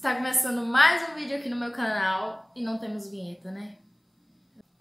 Está começando mais um vídeo aqui no meu canal e não temos vinheta, né?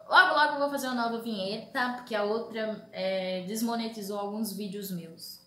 Logo, logo eu vou fazer uma nova vinheta, porque a outra é, desmonetizou alguns vídeos meus.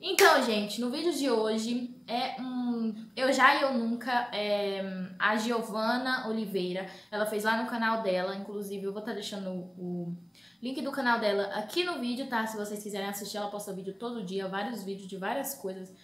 Então, gente, no vídeo de hoje é um Eu Já e Eu Nunca, é, a Giovana Oliveira, ela fez lá no canal dela, inclusive eu vou estar tá deixando o link do canal dela aqui no vídeo, tá? Se vocês quiserem assistir, ela posta vídeo todo dia, vários vídeos de várias coisas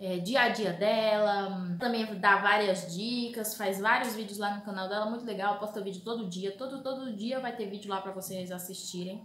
é, dia a dia dela, também dá várias dicas, faz vários vídeos lá no canal dela, muito legal, posta vídeo todo dia, todo, todo dia vai ter vídeo lá para vocês assistirem.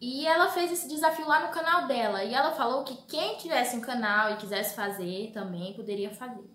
E ela fez esse desafio lá no canal dela, e ela falou que quem tivesse um canal e quisesse fazer também poderia fazer.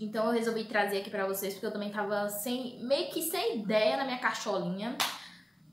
Então eu resolvi trazer aqui pra vocês, porque eu também tava sem, meio que sem ideia na minha caixolinha.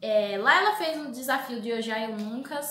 É, lá ela fez um desafio de hoje e eu nunca,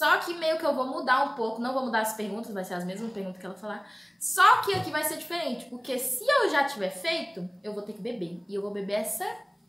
só que meio que eu vou mudar um pouco, não vou mudar as perguntas, vai ser as mesmas perguntas que ela falar. Só que aqui vai ser diferente, porque se eu já tiver feito, eu vou ter que beber. E eu vou beber essa,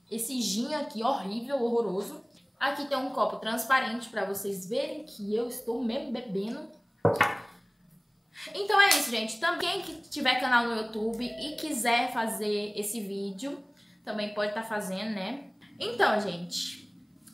esse gin aqui horrível, horroroso. Aqui tem um copo transparente para vocês verem que eu estou mesmo bebendo. Então é isso, gente. Também quem tiver canal no YouTube e quiser fazer esse vídeo, também pode estar tá fazendo, né? Então, gente,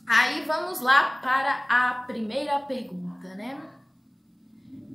Aí vamos lá para a primeira pergunta, né?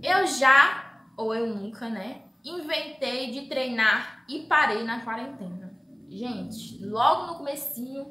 Eu já, ou eu nunca, né? Inventei de treinar e parei na quarentena. Gente, logo no comecinho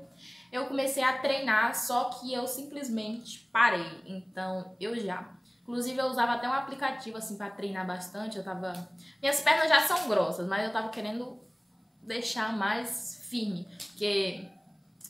eu comecei a treinar, só que eu simplesmente parei. Então, eu já. Inclusive, eu usava até um aplicativo assim para treinar bastante. Eu tava. Minhas pernas já são grossas, mas eu tava querendo deixar mais firme, porque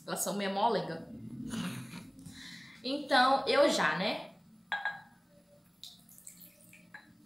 elas são meio molenga. Então, eu já, né?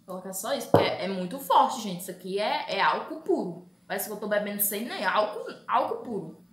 Vou colocar só isso, porque é, é, muito forte, gente. Isso aqui é, é álcool puro. Parece que eu tô bebendo sem nem álcool, álcool puro.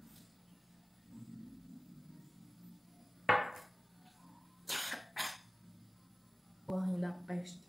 Correndo da peste.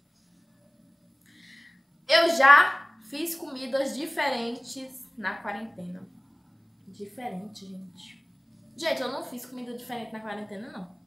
Eu já fiz comidas diferentes na quarentena. Diferente, gente. Gente, eu não fiz comida diferente na quarentena, não.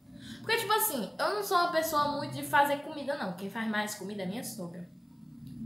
Porque, tipo assim, eu não sou uma pessoa muito de fazer comida, não. Quem faz mais comida é minha sogra.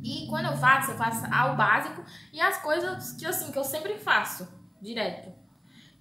E quando eu faço, eu faço ao básico e as coisas que, assim, que eu sempre faço, direto.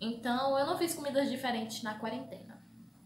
Então, eu não fiz comidas diferentes na quarentena.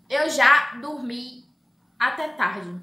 Eu já dormi até tarde.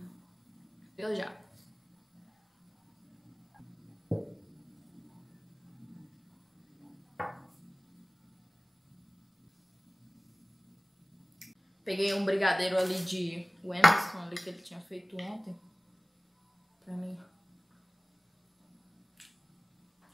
Eu já. Peguei um brigadeiro ali de Emerson ali que ele tinha feito ontem. Pra mim.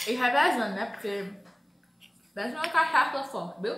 E revezando, né? Porque parece uma cachaça forte, viu?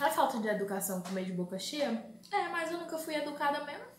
A falta de educação comer de boca cheia? É, mas eu nunca fui educada mesmo.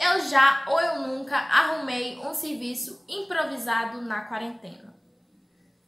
Eu já ou eu nunca arrumei um serviço improvisado na quarentena.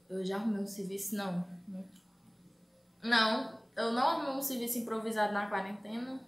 Eu já arrumei um serviço? Não. Não, eu não arrumei um serviço improvisado na quarentena.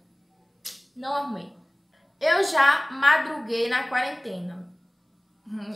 Não arrumei. Eu já madruguei na quarentena.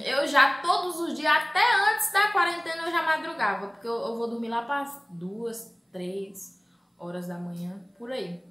Eu já todos os dias, até antes da quarentena, eu já madrugava. Porque eu, eu vou dormir lá para as duas, três horas da manhã, por aí.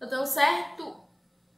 Eu tenho um certo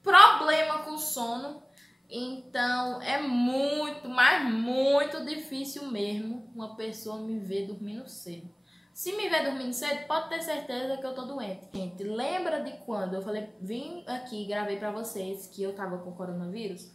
problema com sono. Então é muito, mas muito difícil mesmo uma pessoa me ver dormindo cedo. Se me ver dormindo cedo, pode ter certeza que eu tô doente. Gente, lembra de quando eu falei, vim aqui e gravei pra vocês que eu tava com coronavírus?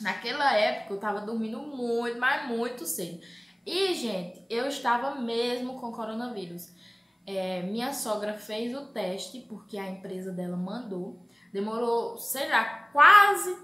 Naquela época eu tava dormindo muito, mas muito cedo. E, gente, eu estava mesmo com coronavírus. É, minha sogra fez o teste porque a empresa dela mandou. Demorou, sei lá, quase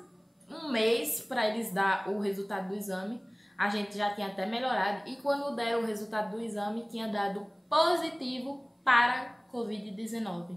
um mês para eles dar o resultado do exame. A gente já tinha até melhorado. E quando deram o resultado do exame, tinha dado positivo para Covid-19.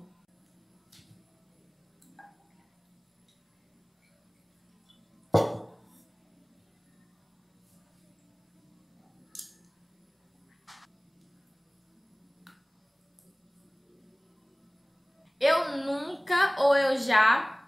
Eu nunca ou eu já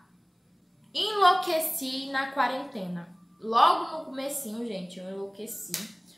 enlouqueci na quarentena. Logo no comecinho, gente, eu enlouqueci.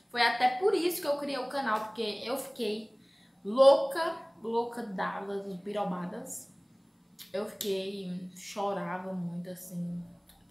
Foi até por isso que eu criei o canal, porque eu fiquei louca, louca das birobadas. Eu fiquei, chorava muito, assim.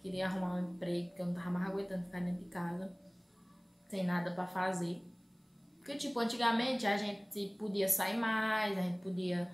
Queria arrumar um emprego, porque eu não tava mais aguentando ficar dentro de casa. sem nada para fazer. Porque, tipo, antigamente a gente podia sair mais, a gente podia.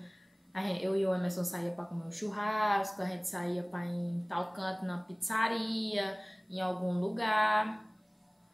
A eu e o Emerson saía para comer um churrasco, a gente saía para em tal canto na pizzaria, em algum lugar.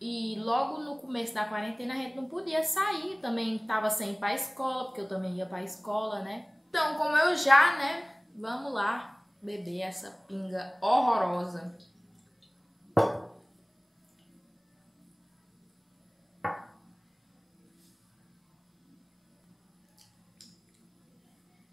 E logo no começo da quarentena a gente não podia sair, também tava sem ir pra escola, porque eu também ia pra escola, né? Então, como eu já, né, vamos lá beber essa pinga horrorosa.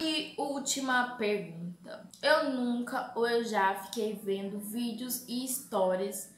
E última pergunta. Eu nunca ou eu já fiquei vendo vídeos e histórias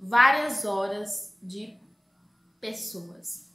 várias horas de pessoas.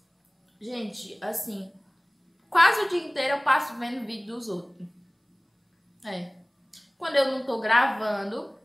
Gente, assim, quase o dia inteiro eu passo vendo vídeo dos outros. É. Quando eu não tô gravando,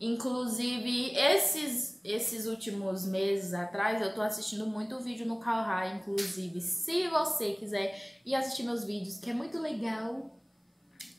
inclusive esses esses últimos meses atrás, eu tô assistindo muito vídeo no Kawaii, inclusive, se você quiser ir assistir meus vídeos, que é muito legal,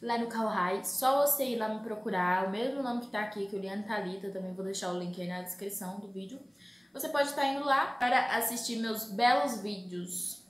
lá no Kawaii. Só você ir lá me procurar, o mesmo nome que tá aqui, que é o Liane Thalita, também vou deixar o link aí na descrição do vídeo. Você pode estar indo lá para assistir meus belos vídeos.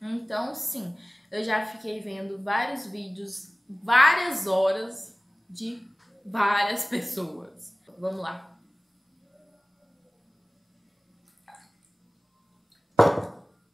Então, sim, eu já fiquei vendo vários vídeos, várias horas de várias pessoas. Vamos lá.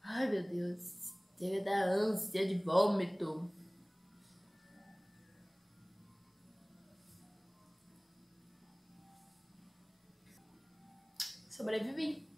Ai, meu Deus. Chega da ânsia de vômito. sobrevivi.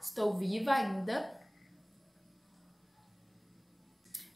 Estou viva ainda.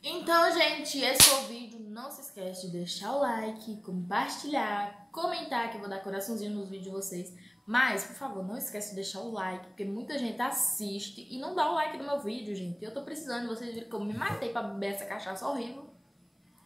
Então, gente, esse foi o vídeo. Não se esquece de deixar o like, compartilhar, comentar, que eu vou dar coraçãozinho nos vídeos de vocês. Mas, por favor, não esquece de deixar o like, porque muita gente assiste e não dá o like no meu vídeo, gente. Eu tô precisando vocês verem que eu me matei pra beber essa cachaça horrível.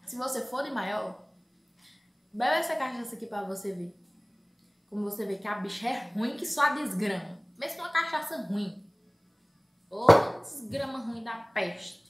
Se você for de maior, bebe essa cachaça aqui pra você ver. Como você vê que a bicha é ruim que só a desgrama. Mesmo uma cachaça ruim. Ô, desgrama ruim da peste.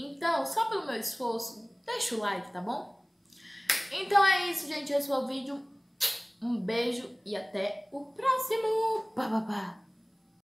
Então, só pelo meu esforço, deixa o like, tá bom? Então é isso, gente. Esse foi o vídeo. Um beijo e até o próximo. Pá, pá, pá.